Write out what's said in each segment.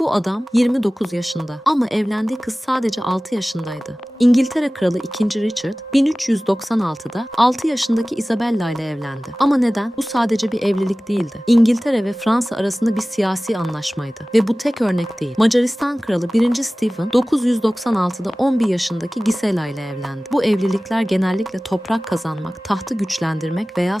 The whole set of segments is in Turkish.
Bu adam 29 yaşında ama evlendiği kız sadece 6 yaşındaydı. İngiltere Kralı 2. Richard 1396'da 6 yaşındaki Isabella ile evlendi. Ama neden? Bu sadece bir evlilik değildi. İngiltere ve Fransa arasında bir siyasi anlaşmaydı. Ve bu tek örnek değil. Macaristan Kralı 1. Stephen 996'da 11 yaşındaki Gisela ile evlendi. Bu evlilikler genellikle toprak kazanmak, tahtı güçlendirmek veya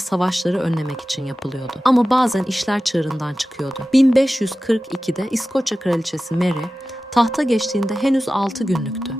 savaşları önlemek için yapılıyordu. Ama bazen işler çığırından çıkıyordu. 1542'de İskoçya Kraliçesi Mary tahta geçtiğinde henüz 6 günlüktü.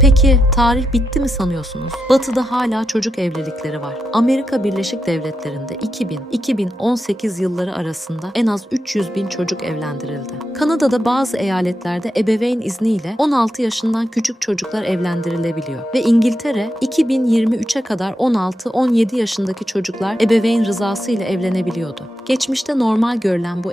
Peki tarih bitti mi sanıyorsunuz? Batı'da hala çocuk evlilikleri var. Amerika Birleşik Devletleri'nde 2000-2018 yılları arasında en az 300 bin çocuk evlendirildi. Kanada'da bazı eyaletlerde ebeveyn izniyle 16 yaşından küçük çocuklar evlendirilebiliyor. Ve İngiltere 2023'e kadar 16-17 yaşındaki çocuklar ebeveyn rızası ile evlenebiliyordu. Geçmişte normal görülen bu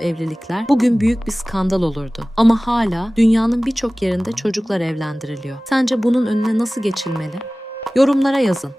evlilikler bugün büyük bir skandal olurdu. Ama hala dünyanın birçok yerinde çocuklar evlendiriliyor. Sence bunun önüne nasıl geçilmeli? Yorumlara yazın.